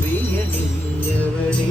കുറിയണിഞ്ഞവളേ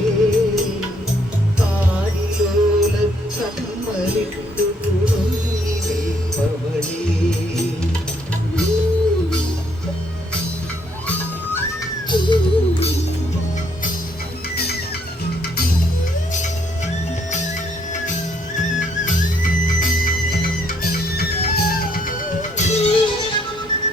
കാടിലോല കമ്മലിട്ടു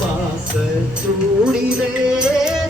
മേടമാസ ചൂടിലേ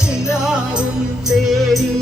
നിലാവും തേടി.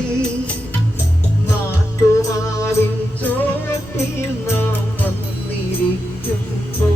നാട്ടുമാവിൻ ചോട്ടിൽ നാം വന്നിരിക്കുമ്പോ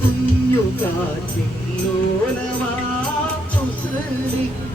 കുഞ്ഞു കാറ്റിൻ ലോലമാ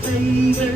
കൈകൾ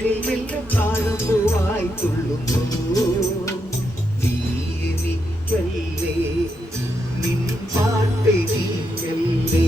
ചിങ്കാരത്തേരിൽ മെല്ലെ താഴമ്പുവായി തുള്ളുന്നു നീ എനിക്കല്ലേ നിൻ പാട്ടെനിക്കല്ലേ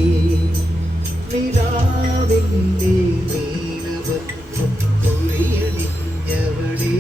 നിലാവിന്റെ നീലവത്വം കൊറിയണിഞ്ഞവളേ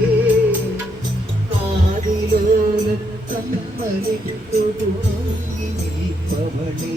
ആദിലോല തമ്മലിട്ടു തുണങ്ങി നിൽപ്പവളേ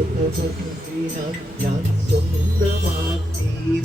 ഏകപൂർവതപസ്സിനാൽ ഞാൻ നിൻ